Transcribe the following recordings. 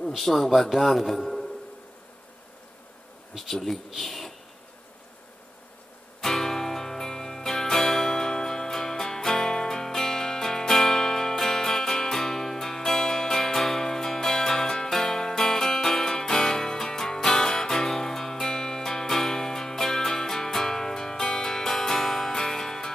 A song by Donovan. Mr. Leitch.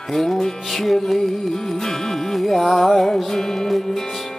In the chilly hours and minutes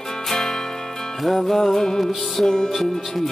of uncertainty,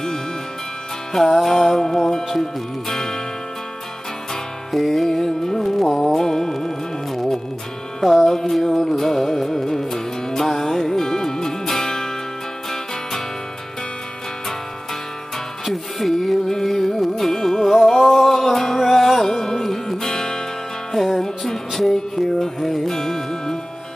I want to be in the warmth of your love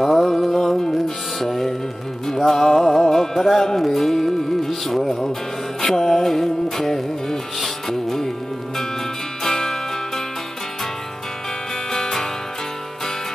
along the sand. Oh, but I may as well try and catch the wind.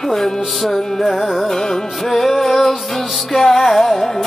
When sundown fills the sky,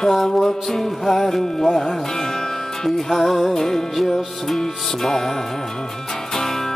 I want to hide a while behind your sweet smile.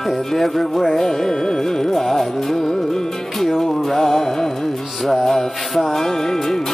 And everywhere I look, your eyes I find.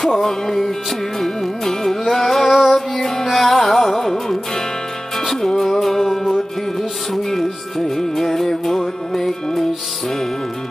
For me to love you now would be the sweetest thing, and it would make me sing.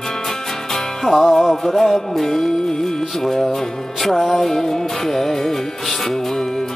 Oh, but I may as well try and catch the wind.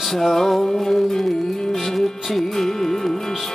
Hangs on the leaves with tears,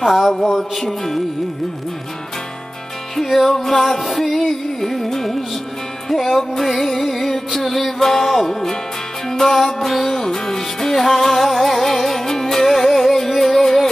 I want you near. Heal my fears, help me to leave all my blues behind. Yeah, yeah.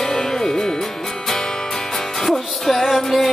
For standing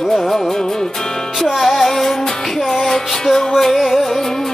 Well try and catch the wind.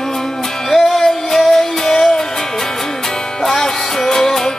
Yeah, yeah, yeah. I said,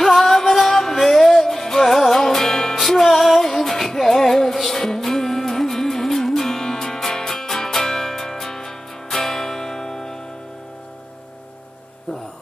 I well try and catch the wind. Oh,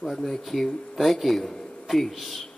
wasn't cute? Thank you. Peace.